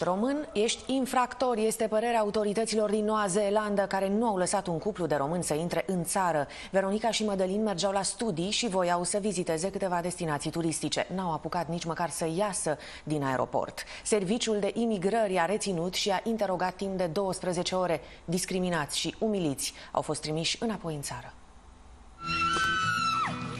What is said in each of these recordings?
Ești român, ești infractor, este părerea autorităților din Noua Zeelandă care nu au lăsat un cuplu de români să intre în țară. Veronica și Mădălin mergeau la studii și voiau să viziteze câteva destinații turistice. N-au apucat nici măcar să iasă din aeroport. Serviciul de imigrări a reținut și a interogat timp de 12 ore. Discriminați și umiliți au fost trimiși înapoi în țară.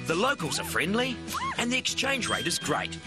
The locals are friendly and the exchange rate is great.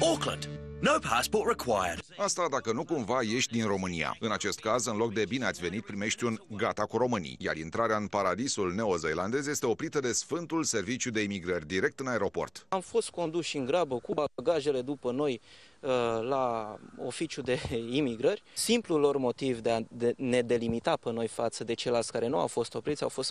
Auckland, no passport required. Asta dacă nu cumva ești din România. În acest caz, în loc de bine ați venit, primești un gata cu românii. Iar intrarea în paradisul neozeelandez este oprită de Sfântul Serviciu de Imigrări, direct în aeroport. Am fost conduși în grabă cu bagajele după noi uh, la oficiu de imigrări. Simplul lor motiv de a ne delimita pe noi față de ceilalți care nu au fost opriți au fost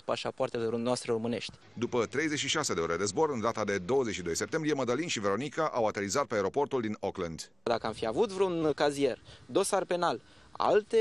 pașapoartele noastre românești. După 36 de ore de zbor, în data de 22 septembrie, Mădălin și Veronica au aterizat pe aeroportul din Auckland. Dacă am fi avut vreun cazier, dosar penal, alte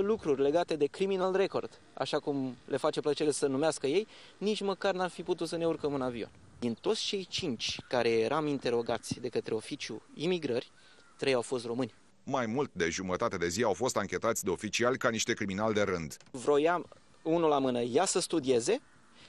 lucruri legate de criminal record, așa cum le face plăcere să numească ei, nici măcar n-ar fi putut să ne urcăm în avion. Din toți cei cinci care eram interogați de către oficiu imigrări, trei au fost români. Mai mult de jumătate de zi au fost anchetați de oficiali ca niște criminali de rând. Vroiam, unul la mână, ea să studieze,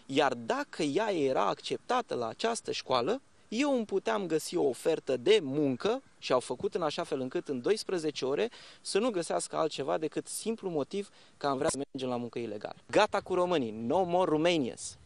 iar dacă ea era acceptată la această școală, eu îmi puteam găsi o ofertă de muncă și au făcut în așa fel încât în 12 ore să nu găsească altceva decât simplu motiv că am vrea să mergem la muncă ilegal. Gata cu românii, no more Romanians.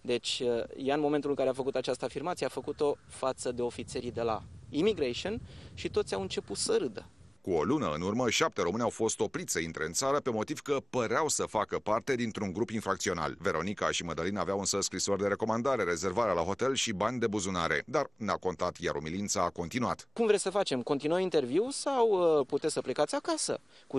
Deci, uh, ea în momentul în care a făcut această afirmație, a făcut-o față de ofițerii de la Immigration și toți au început să râdă. Cu o lună în urmă, șapte români au fost opriți să intre în țară pe motiv că păreau să facă parte dintr-un grup infracțional. Veronica și Mădălin aveau însă scrisori de recomandare, rezervarea la hotel și bani de buzunare. Dar n-a contat, iar umilința a continuat. Cum vreți să facem? Continuăm interviu sau uh, puteți să plecați acasă? Cu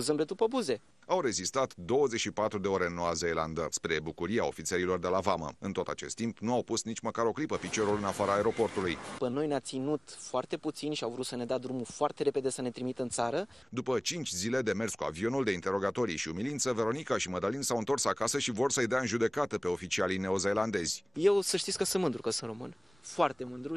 zâmbetul pe buze. Au rezistat 24 de ore în Noua Zeelandă, spre bucuria ofițerilor de la vamă. În tot acest timp, nu au pus nici măcar o clipă piciorul în afara aeroportului. Pe noi ne-a ținut foarte puțin și au vrut să ne dea drumul foarte repede să ne trimită în țară. După 5 zile de mers cu avionul de interogatorii și umilință, Veronica și Mădălin s-au întors acasă și vor să-i dea în judecată pe oficialii neozeelandezi. Eu să știți că sunt mândru că sunt român. Foarte mândru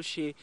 și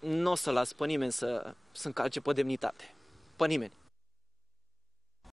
nu o să las pe nimeni să, să încalce pe demnitate. Pe nimeni.